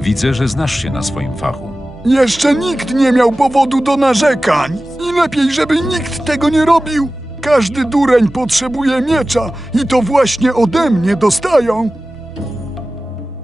Widzę, że znasz się na swoim fachu. Jeszcze nikt nie miał powodu do narzekań. I lepiej, żeby nikt tego nie robił. Każdy dureń potrzebuje miecza i to właśnie ode mnie dostają.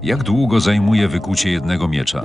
Jak długo zajmuje wykucie jednego miecza?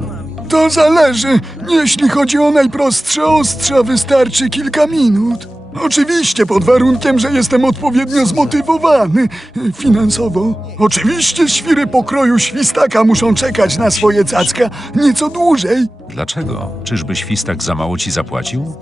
To zależy. Jeśli chodzi o najprostsze ostrza, wystarczy kilka minut. Oczywiście pod warunkiem, że jestem odpowiednio zmotywowany finansowo. Oczywiście świry pokroju świstaka muszą czekać na swoje cacka nieco dłużej. Dlaczego? Czyżby świstak za mało ci zapłacił?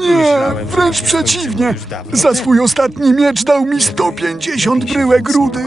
Nie, wręcz przeciwnie. Za swój ostatni miecz dał mi 150 bryłek rudy.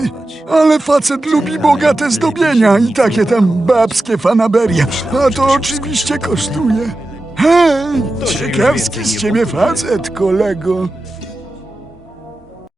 Ale facet lubi bogate zdobienia i takie tam babskie fanaberia. A to oczywiście kosztuje. Hej, ciekawski z ciebie facet, kolego.